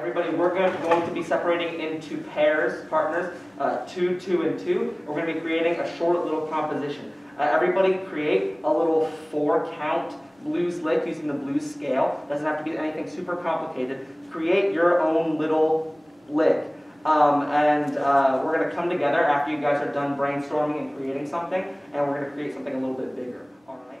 Everybody, we're going to be separating into pairs, partners, uh, two, two, and two. We're going to be creating a short little composition. Uh, everybody create a little four count blues lick using the blues scale. Doesn't have to be anything super complicated. Create your own little lick. Um, and uh, we're going to come together after you guys are done brainstorming and creating something, and we're going to create something a little bit bigger. All right.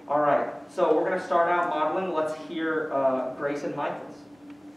All right. So we're going to start out modeling. Let's hear uh, Grace and Michael's.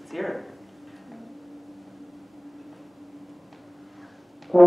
Let's hear it. Yeah,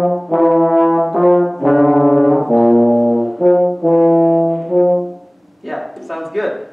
sounds good.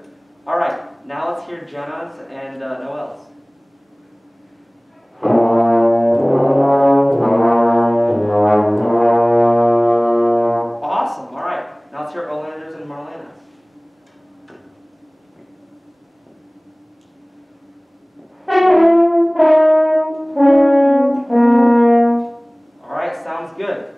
All right, now let's hear Jenna's and uh, Noel's.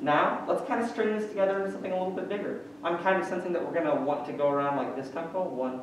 Now, let's kind of string this together into something a little bit bigger. I'm kind of sensing that we're going to want to go around like this tempo. One,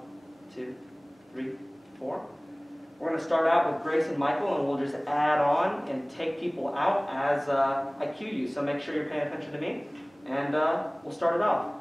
two, three, four. We're going to start out with Grace and Michael, and we'll just add on and take people out as uh, I cue you. So make sure you're paying attention to me, and uh, we'll start it off.